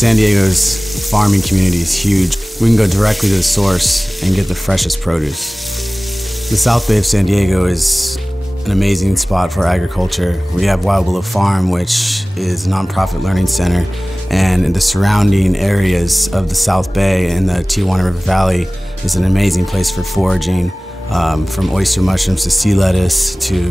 San Diego's farming community is huge. We can go directly to the source and get the freshest produce. The South Bay of San Diego is an amazing spot for agriculture. We have Wild Willow Farm, which is a nonprofit learning center, and in the surrounding areas of the South Bay and the Tijuana River Valley is an amazing place for foraging, um, from oyster mushrooms to sea lettuce to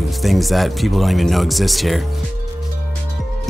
things that people don't even know exist here.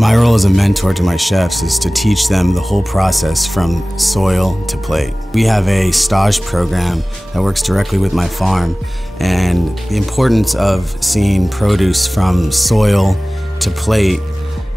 My role as a mentor to my chefs is to teach them the whole process from soil to plate. We have a stage program that works directly with my farm and the importance of seeing produce from soil to plate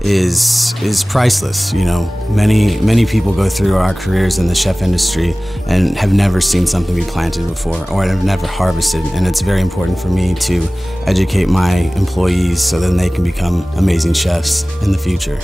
is is priceless. You know, many many people go through our careers in the chef industry and have never seen something be planted before or have never harvested. And it's very important for me to educate my employees so then they can become amazing chefs in the future.